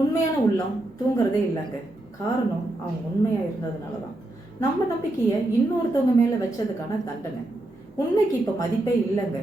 உண்மையான உள்ளம் தூங்குறதே இல்லைங்க. காரணம் அவங்க உண்மையாக இருந்ததுனால தான் நம்ம நம்பிக்கையை இன்னொருத்தவங்க மேலே வச்சதுக்கான தண்டனை. உண்மைக்கு இப்போ மதிப்பே இல்லைங்க.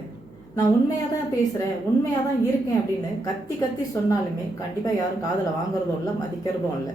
நான் உண்மையாக தான் பேசுகிறேன் உண்மையாக தான் இருக்கேன் அப்படின்னு கத்தி கத்தி சொன்னாலுமே கண்டிப்பாக யாரும் காதில் வாங்குறதும் இல்லை மதிக்கிறதும் இல்லை.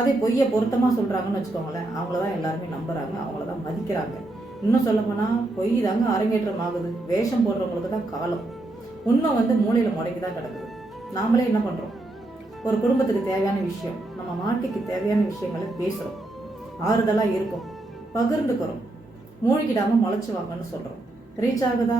அதே பொய்யை பொருத்தமாக சொல்கிறாங்கன்னு வச்சுக்கோங்களேன் அவங்கள தான் எல்லாருமே நம்புகிறாங்க அவங்கள தான் மதிக்கிறாங்க. இன்னும் சொல்லப்போனால் பொய் தாங்க அரங்கேற்றம் ஆகுது. வேஷம் போடுறவங்களுக்கு தான் காலம். உண்மை வந்து மூளையில் முடங்கி தான் கிடக்குது. நாமளே என்ன பண்ணுறோம் ஒரு குடும்பத்துக்கு தேவையான விஷயம் நம்ம வாழ்க்கைக்கு தேவையான விஷயங்களை பேசுகிறோம் ஆறுதலாக இருக்கும். பகிர்ந்துக்கிறோம். மூழ்கிடாமல் முளைச்சி வாங்கன்னு சொல்கிறோம் ரீச் ஆகுதா?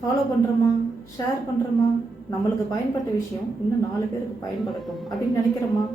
ஃபாலோ பண்ணுறோமா ஷேர் பண்ணுறோமா நம்மளுக்கு பயன்பட்ட விஷயம் இன்னும் நாலு பேருக்கு பயன்படட்டும் அப்படின்னு நினைக்கிறோமா?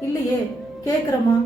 இல்லையே. கேட்குறோமா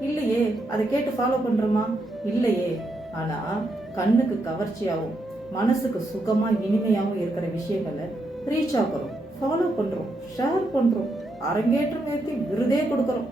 இல்லையே. அதை கேட்டு ஃபாலோ பண்ணுறோமா இல்லையே. ஆனால் கண்ணுக்கு கவர்ச்சியாகவும் மனசுக்கு சுகமாக இனிமையாகவும் இருக்கிற விஷயங்களை ரீச் ஆகுறோம் ஃபாலோ பண்ணுறோம் ஷேர் பண்ணுறோம் அரங்கேற்றம் ஏற்றி விருதே கொடுக்குறோம்.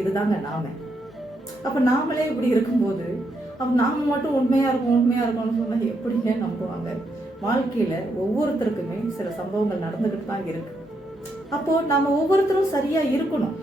இதுதாங்க நாம. அப்போ நாமளே இப்படி இருக்கும்போது அப்போ நாம மட்டும் உண்மையாக இருக்கும் உண்மையாக இருக்கும்னு சொன்னால் எப்படிங்க நம்புவாங்க? வாழ்க்கையில் ஒவ்வொருத்தருக்குமே சில சம்பவங்கள் நடந்துக்கிட்டு தான் இருக்கு. அப்போது நம்ம ஒவ்வொருத்தரும் சரியாக இருக்கணும்.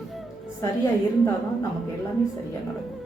சரியாக இருந்தால் தான் நமக்கு எல்லாமே சரியாக நடக்கும்.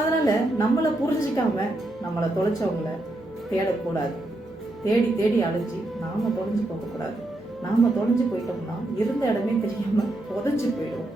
அதனால் நம்மளை புரிஞ்சிக்காம நம்மளை தொலைச்சவங்கள தேடக்கூடாது. தேடி தேடி அழிஞ்சு நாம் தொலைஞ்சு போகக்கூடாது. நாம் தொலைஞ்சு போயிட்டோம்னா இருந்த இடமே தெரியாமல் புதைஞ்சு போயிடும்.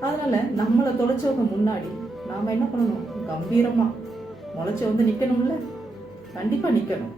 அதனால் நம்மளை தொலைச்சவங்க முன்னாடி நாம் என்ன பண்ணணும்? கம்பீரமாக முளைச்சி வந்து நிற்கணும்ல கண்டிப்பாக நிற்கணும்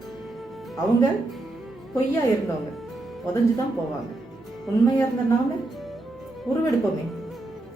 அவங்க பொய்யா இருந்தவங்க புதஞ்சு தான் போவாங்க. உண்மையாக இருந்த நாம உருவெடுப்போமே.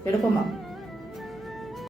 எடுப்போமா?